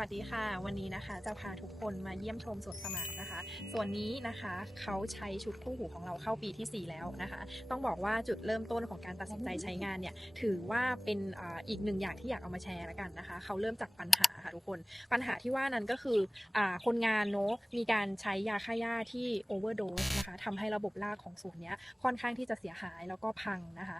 วัสดีค่ะ วันนี้นะคะจะพาทุกคนมาเยี่ยมชมสวนสมัครนะคะ ส่วนนี้นะคะเขาใช้ชุดคู่หูของเราเข้าปีที่ 4 แล้วนะคะ ต้องบอกว่าจุดเริ่มต้นของการตัดสินใจใช้งานเนี่ยถือว่าเป็นอาอีกหนึ่งอย่างที่อยากเอามาแชร์แล้วกันนะคะ เขาเริ่มจากปัญหาค่ะทุกคนปัญหาที่ว่านั้นก็คืออาคนงานเนาะมีการใช้ยาฆ่าหญ้าที่โอเวอร์โดสนะคะทำให้ระบบรากของสวนเนี้ยค่อนข้างที่จะเสียหายแล้วก็พังนะคะ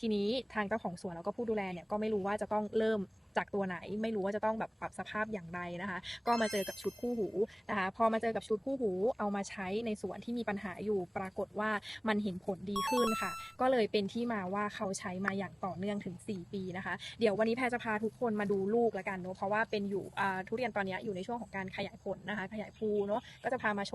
ทีนี้ทางเจ้าของสวนแล้วก็ผู้ดูแลเนี่ยก็ไม่รู้ว่าจะต้องเริ่มจากตัวไหน ไม่รู้ว่าจะต้องแบบปรับสภาพอย่างไรนะคะ ก็มาเจอกับชุดคู่หูนะคะ พอมาเจอกับชุดคู่หูเอามาใช้ในสวนที่มีปัญหาอยู่ปรากฏว่ามันเห็นผลดีขึ้นค่ะ ก็เลยเป็นที่มาว่าเขาใช้มาอย่างต่อเนื่องถึง 4 ปีนะคะ เดี๋ยววันนี้แพรจะพาทุกคนมาดูลูกแล้วกันเนาะเพราะว่าเป็นอยู่ทุเรียนตอนนี้อยู่ในช่วงของการขยายผลนะคะ ขยายภูเนาะก็จะพามาช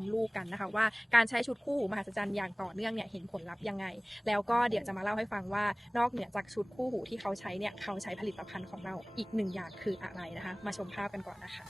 มลูกกันนะคะ ว่าการใช้ชุดคู่หูมหัศจรรย์อย่างต่อเนื่องเนี่ยเห็นผลลัพธ์ยังไง แล้วก็เดี๋ยวจะมาเล่าให้ฟังว่านอกเหนือจากชุดคู่หูที่เขาใช้เนี่ยเขาใช้ผลิตภัณฑ์ของเราอีกหนึ่งอย่างคืออะไรนะคะ มาชมภาพกันก่อนนะคะ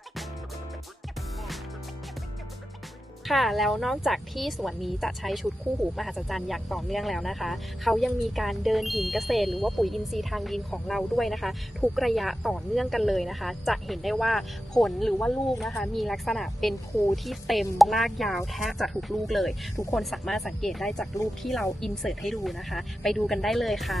ค่ะ แล้วนอกจากที่สวนนี้จะใช้ชุดคู่หูมหัศจรรย์อย่างต่อเนื่องแล้วนะคะ เขายังมีการเดินหินเกษตร หรือว่าปุ๋ยอินทรีย์ทางดินของเราด้วยนะคะ ทุกระยะต่อเนื่องกันเลยนะคะ จะเห็นได้ว่าผลหรือว่าลูกนะคะ มีลักษณะเป็นภูที่เต็มลากยาวแทบจะทุกลูกเลย ทุกคนสามารถสังเกตได้จากรูปที่เราอินเสิร์ตให้ดูนะคะ ไปดูกันได้เลยค่ะ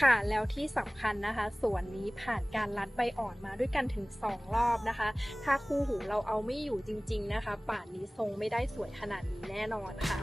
ค่ะแล้วที่สำคัญนะคะสวนนี้ผ่านการรัดใบอ่อนมาด้วยกันถึง 2 รอบนะคะ ถ้าคู่หูเราเอาไม่อยู่จริง ๆนะคะ ป่านนี้ทรงไม่ได้สวยขนาดนี้แน่นอนค่ะ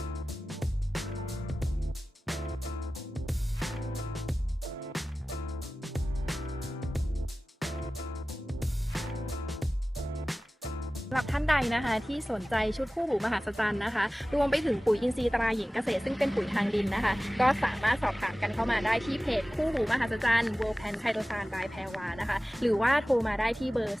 สำหรับท่านใดนะคะ ที่สนใจชุดคู่หูมหาศจรรย์นะคะ รวมไปถึงปุ๋ยอินทรีย์ตราหญิงเกษตรซึ่งเป็นปุ๋ยทางดินนะคะ ก็สามารถสอบถามกันเข้ามาได้ที่เพจคู่หูมหาศจรรย์ World Pan ไคโตซานบายแพรวานะคะ หรือว่าโทรมาได้ที่เบอร์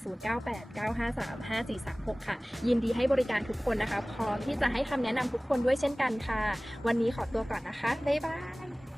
0989535436 ค่ะ ยินดีให้บริการทุกคนนะคะ พร้อมที่จะให้คำแนะนำทุกคนด้วยเช่นกันค่ะ วันนี้ขอตัวก่อนนะคะ บ๊ายบาย